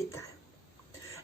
Вітаю!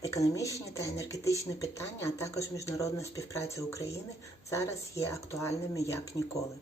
Економічні та енергетичні питання, а також міжнародна співпраця України зараз є актуальними як ніколи.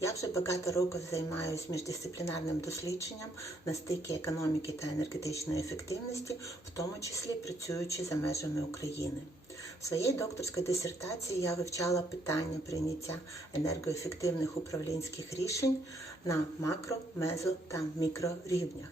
Я вже багато років займаюся міждисциплінарним дослідженням на стикі економіки та енергетичної ефективності, в тому числі працюючи за межами України. В своїй докторській дисертації я вивчала питання прийняття енергоефективних управлінських рішень на макро, мезо та мікрорівнях,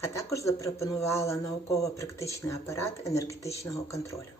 а також запропонувала науково-практичний апарат енергетичного контролінгу.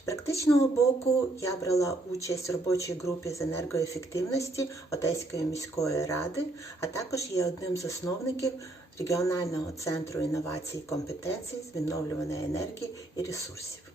З практичного боку я брала участь в робочій групі з енергоефективності Одеської міської ради, а також є одним з основників регіонального центру інновацій і компетенцій з відновлюваної енергії і ресурсів.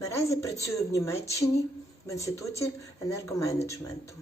Наразі працюю в Німеччині в інституті енергоменеджменту.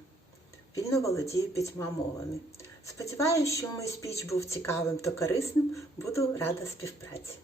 Вільно володію п'ятьма мовами. Сподіваюся, що мій спіч був цікавим та корисним. Буду рада співпраці.